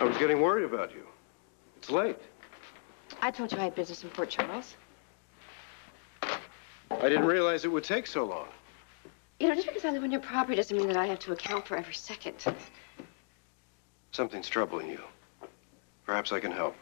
I was getting worried about you. It's late. I told you I had business in Port Charles. I didn't realize it would take so long. You know, just because I live on your property doesn't mean that I have to account for every second. Something's troubling you. Perhaps I can help.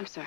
I'm sorry.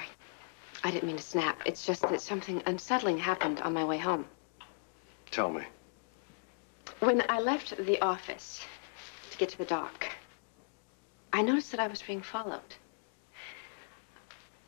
I didn't mean to snap. It's just that something unsettling happened on my way home. Tell me. When I left the office to get to the dock, I noticed that I was being followed.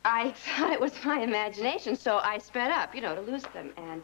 I thought it was my imagination, so I sped up, you know, to lose them, and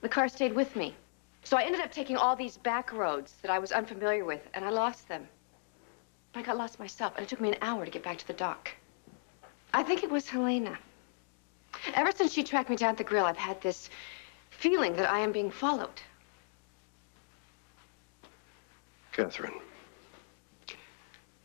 the car stayed with me. So I ended up taking all these back roads that I was unfamiliar with, and I lost them. I got lost myself, and it took me an hour to get back to the dock. I think it was Helena. Ever since she tracked me down at the grill, I've had this feeling that I am being followed. Katherine,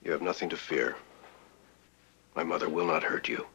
you have nothing to fear. My mother will not hurt you.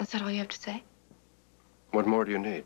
Is that all you have to say? What more do you need?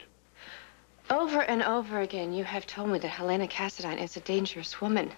Over and over again, you have told me that Helena Cassadine is a dangerous woman.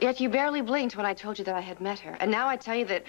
Yet you barely blinked when I told you that I had met her. And now I tell you that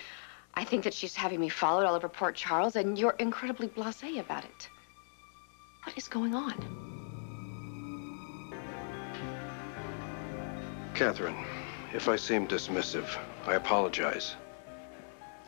I think that she's having me followed all over Port Charles, and you're incredibly blasé about it. What is going on? Katherine, if I seem dismissive, I apologize.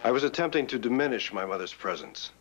I was attempting to diminish my mother's presence.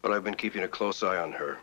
But I've been keeping a close eye on her.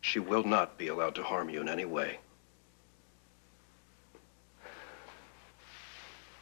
She will not be allowed to harm you in any way.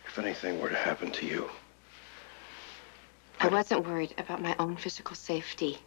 If anything were to happen to you, I wasn't worried about my own physical safety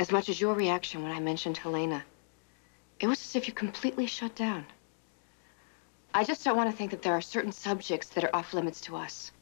as much as your reaction when I mentioned Helena. It was as if you completely shut down. I just don't want to think that there are certain subjects that are off limits to us.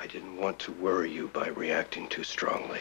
I didn't want to worry you by reacting too strongly.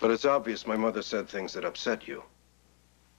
But it's obvious my mother said things that upset you.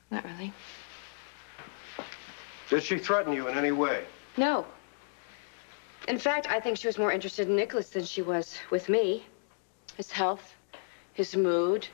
Not really. Did she threaten you in any way? No. In fact, I think she was more interested in Nicholas than she was with me. His health, his mood.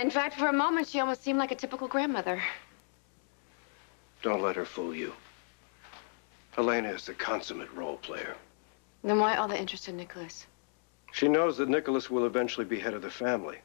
In fact, for a moment, she almost seemed like a typical grandmother. Don't let her fool you. Helena is the consummate role player. Then why all the interest in Nicholas? She knows that Nicholas will eventually be head of the family.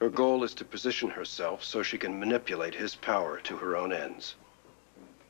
Her goal is to position herself so she can manipulate his power to her own ends.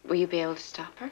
Will you be able to stop her?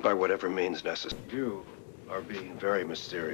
By whatever means necessary. You are being very mysterious.